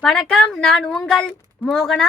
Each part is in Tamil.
வணக்கம் நான் உங்கள் மோகனா.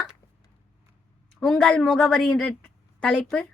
உங்கள் முகவரி என்ற தலைப்பு.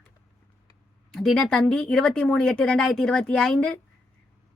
தினத்தந்தி இருபத்தி மூணு எட்டு ரெண்டாயிரத்தி இருபத்தி ஐந்து.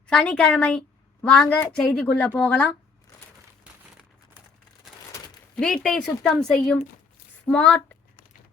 சனிக்கிழமை வாங்க செய்திக்குள்ள போகலாம். வீட்டை சுத்தம் செய்யும் ஸ்மார்ட்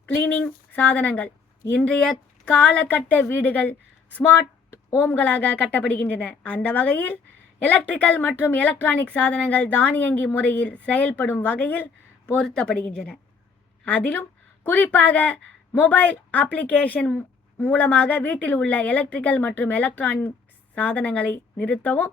கிளீனிங் சாதனங்கள். இன்றைய காலகட்ட வீடுகள் ஸ்மார்ட் ஹோம்களாக கட்டப்படுகின்றன. அந்த வகையில் எலக்ட்ரிக்கல் மற்றும் எலக்ட்ரானிக் சாதனங்கள் தானியங்கி முறையில் செயல்படும் வகையில் பொருத்தப்படுகின்றன. அதிலும் குறிப்பாக மொபைல் அப்ளிகேஷன் மூலமாக வீட்டில் உள்ள எலக்ட்ரிக்கல் மற்றும் எலக்ட்ரானிக் சாதனங்களை நிறுத்தவும்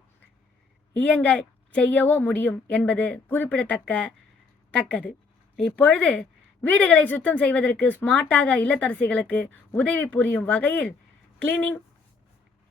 இயங்க செய்யவோ முடியும் என்பது குறிப்பிடத்தக்க தக்கது. இப்பொழுது வீடுகளை சுத்தம் செய்வதற்கு ஸ்மார்ட்டாக இல்லத்தரசிகளுக்கு உதவி புரியும் வகையில் கிளீனிங்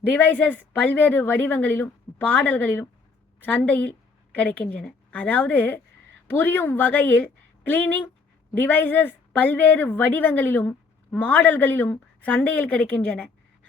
டிவைசஸ் பல்வேறு வடிவங்களிலும் பாடல்களிலும் சந்தையில் கிடைக்கின்றன. அதாவது புரியும் வகையில் கிளீனிங் டிவைசஸ் பல்வேறு வடிவங்களிலும் மாடல்களிலும் சந்தையில் கிடைக்கின்றன.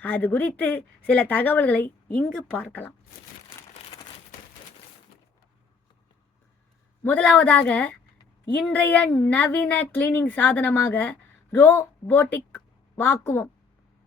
அது குறித்து சில தகவல்களை இங்கு பார்க்கலாம். முதலாவதாக இன்றைய நவீன கிளீனிங் சாதனமாக ரோபோட்டிக் வாக்குவம்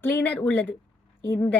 கிளீனர் உள்ளது. இந்த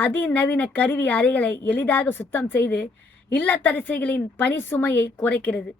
அதிநவீன கருவி அறைகளை எளிதாக சுத்தம் செய்து இல்லத்தரசிகளின் பணி சுமையை குறைக்கிறது.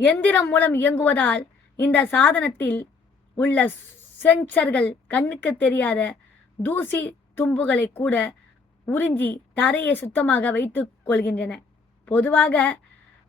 எந்திரம் மூலம் இயங்குவதால் இந்த சாதனத்தில் உள்ள சென்சர்கள் கண்ணுக்கு தெரியாத தூசி தும்புகளை கூட உறிஞ்சி தரையை சுத்தமாக வைத்து கொள்கின்றன. பொதுவாக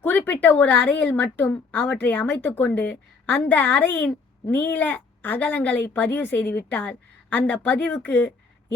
குறிப்பிட்ட ஒரு அறையில் மட்டும் அவற்றை அமைத்துக்கொண்டு அந்த அறையின் நீள அகலங்களை பதிவு செய்துவிட்டால் அந்த பதிவுக்கு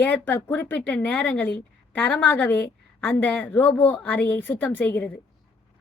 ஏற்ப குறிப்பிட்ட நேரங்களில் தரமாகவே அந்த ரோபோ அறையை சுத்தம் செய்கிறது.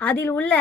அதில் உள்ள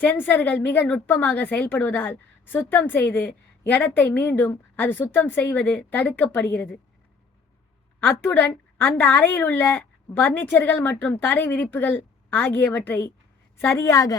சென்சர்கள் மிக நுட்பமாக செயல்படுவதால் சுத்தம் செய்து இடத்தை மீண்டும் அது சுத்தம் செய்வது தடுக்கப்படுகிறது. அத்துடன் அந்த அறையில் உள்ள பர்னிச்சர்கள் மற்றும் தரை விரிப்புகள் ஆகியவற்றை சரியாக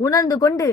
உணர்ந்து கொண்டு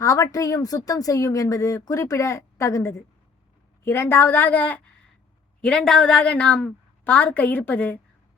அவற்றையும் சுத்தம் செய்யும் என்பது குறிப்பிட தகுந்தது இரண்டாவதாக இரண்டாவதாக நாம் பார்க்க இருப்பது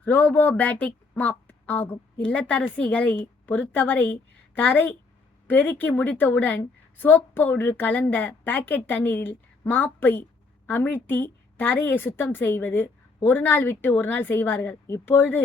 ரோபோபேட்டிக் மாப் ஆகும். இல்லத்தரசிகளை பொறுத்தவரை தரை பெருக்கி முடித்தவுடன் சோப் பவுடர் கலந்த பாக்கெட் தண்ணீரில் மாப்பை அமிழ்த்தி தரையை சுத்தம் செய்வது ஒரு நாள் விட்டு ஒரு நாள் செய்வார்கள். இப்பொழுது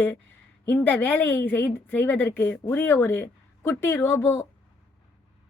இந்த வேலையை செய் செய்வதற்கு உரிய ஒரு குட்டி ரோபோ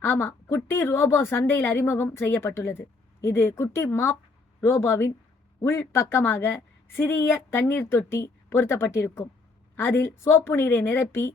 ஆமாம் குட்டி ரோபோ சந்தையில் அறிமுகம் செய்யப்பட்டுள்ளது. இது குட்டி மாப் ரோபோவின் உள் பக்கமாக சிறிய தண்ணீர் தொட்டி பொருத்தப்பட்டிருக்கும். அதில் சோப்பு நீரை நிரப்பி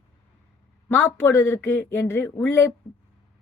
மாப் போடுவதற்கு என்று உள்ளே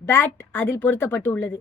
பேட் அதில் பொருத்தப்பட்டு உள்ளது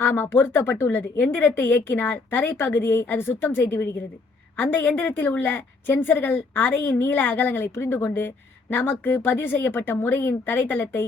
ஆமாம் பொருத்தப்பட்டு உள்ளது எந்திரத்தை இயக்கினால் தரைப்பகுதியை அது சுத்தம் செய்து விடுகிறது. அந்த எந்திரத்தில் உள்ள சென்சர்கள் அறையின் நீள அகலங்களை புரிந்து கொண்டு நமக்கு பதிவு செய்யப்பட்ட முறையின் தரைத்தளத்தை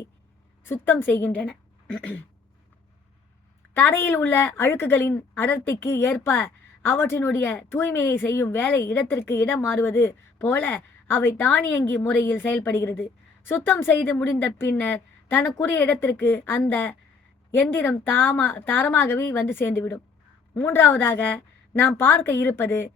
சுத்தம் செய்கின்றன. தரையில் உள்ள அழுக்குகளின் அடர்த்திக்கு ஏற்ப அவற்றினுடைய தூய்மையை செய்யும் வேலை இடத்திற்கு இடம் மாறுவது போல அவை தானியங்கி முறையில் செயல்படுகிறது. சுத்தம் செய்து முடிந்த பின்னர் தனக்குரிய இடத்திற்கு அந்த எந்திரம் தாமா தாரமாகவே வந்து சேர்ந்துவிடும். மூன்றாவதாக நாம் பார்க்க இருப்பது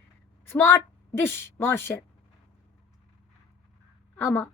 ஸ்மார்ட் டிஷ் வாஷர். ஆமாம்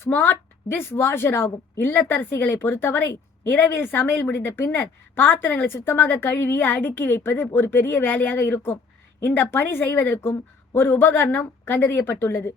ஸ்மார்ட் டிஷ் வாஷர் ஆகும். இல்லத்தரசிகளை பொறுத்தவரை இரவில் சமையல் முடிந்த பின்னர் பாத்திரங்களை சுத்தமாக கழுவி அடுக்கி வைப்பது ஒரு பெரிய வேலையாக இருக்கும். இந்த பணி செய்வதற்கும் ஒரு உபகரணம் கண்டறியப்பட்டுள்ளது.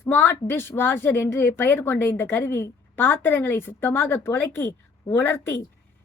ஸ்மார்ட் டிஷ் வாஷர் என்று பெயர் கொண்ட இந்த கருவி பாத்திரங்களை சுத்தமாக துலக்கி உலர்த்தி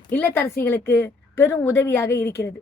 இல்லத்தரசிகளுக்கு பெரும் உதவியாக இருக்கிறது.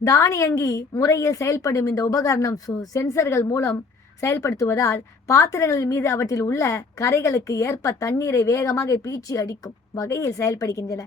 தானியங்கி முறையில் செயல்படும் இந்த உபகரணம் சென்சர்கள் மூலம் செயல்படுத்துவதால் பாத்திரங்களின் மீது அவற்றில் உள்ள கரைகளுக்கு ஏற்ப தண்ணீரை வேகமாக பீச்சி அடிக்கும் வகையில் செயல்படுகின்றன.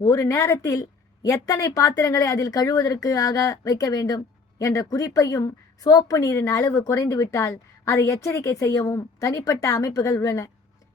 ஒரு நேரத்தில் எத்தனை பாத்திரங்களை அதில் கழுவுவதற்கு ஆக வைக்க வேண்டும் என்ற குறிப்பையும் சோப்பு நீரின் அளவு குறைந்துவிட்டால் அதை எச்சரிக்கை செய்யவும் தனிப்பட்ட அமைப்புகள் உள்ளன.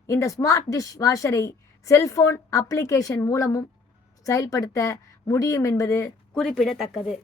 இந்த ஸ்மார்ட் டிஷ் வாஷரை செல்போன் அப்ளிகேஷன் மூலமும் செயல்படுத்த முடியும் என்பது குறிப்பிடத்தக்கது.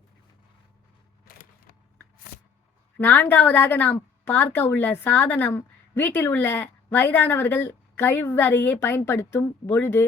நான்காவதாக நாம் பார்க்க உள்ள சாதனம் வீட்டில் உள்ள வயதானவர்கள் கழிவறையை பயன்படுத்தும் பொழுது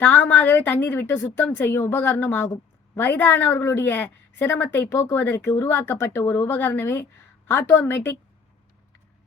தாமாகவே தண்ணீர் விட்டு சுத்தம் செய்யும் உபகரணம் ஆகும். வயதானவர்களுடைய சிரமத்தை போக்குவதற்கு உருவாக்கப்பட்ட ஒரு உபகரணமே ஆட்டோமேட்டிக்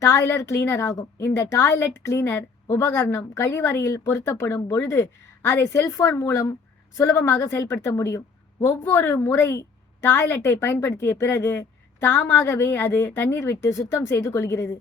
டாய்லர் கிளீனர் ஆகும். இந்த டாய்லெட் கிளீனர் உபகரணம் கழிவறையில் பொருத்தப்படும் பொழுது அதை செல்போன் மூலம் சுலபமாக செயல்படுத்த முடியும். ஒவ்வொரு முறை டாய்லெட்டை பயன்படுத்திய பிறகு தாமாகவே அது தண்ணீர் விட்டு சுத்தம் செய்து கொள்கிறது.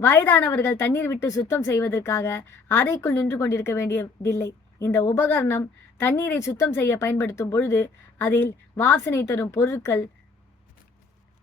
வயதானவர்கள் தண்ணீர் விட்டு சுத்தம் செய்வதற்காக அறைக்குள் நின்று கொண்டிருக்க வேண்டியதில்லை. இந்த உபகரணம் தண்ணீரை சுத்தம் செய்ய பயன்படுத்தும் பொழுது அதில் வாசனை தரும் பொருட்கள்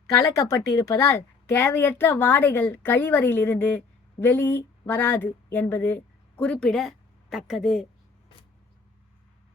கலக்கப்பட்டு இருப்பதால் தேவையற்ற வாடைகள் கழிவறையில் இருந்து வெளி வராது என்பது குறிப்பிடத்தக்கது.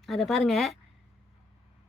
அதை பாருங்க.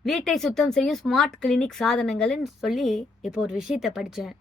வீட்டை சுத்தம் செய்யும் ஸ்மார்ட் கிளினிக் சாதனங்கள்னு சொல்லி இப்போ ஒரு விஷயத்தை படித்தேன்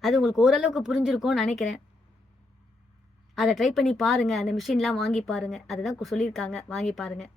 அது உங்களுக்கு ஓரளவுக்கு புரிஞ்சிருக்கும்னு நினைக்கிறேன். அதை ட்ரை பண்ணி பாருங்கள் அந்த மிஷின்லாம் வாங்கி பாருங்கள் அதுதான் சொல்லியிருக்காங்க. வாங்கி பாருங்கள்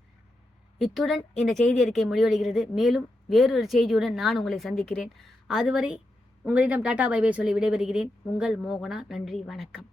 இத்துடன் இந்த செய்தி அறிக்கை முடிவடைகிறது. மேலும் வேறொரு செய்தியுடன் நான் உங்களை சந்திக்கிறேன். அதுவரை உங்களிடம் டாடா பைபை சொல்லி விடைபெறுகிறேன். உங்கள் மோகனா. நன்றி. வணக்கம்.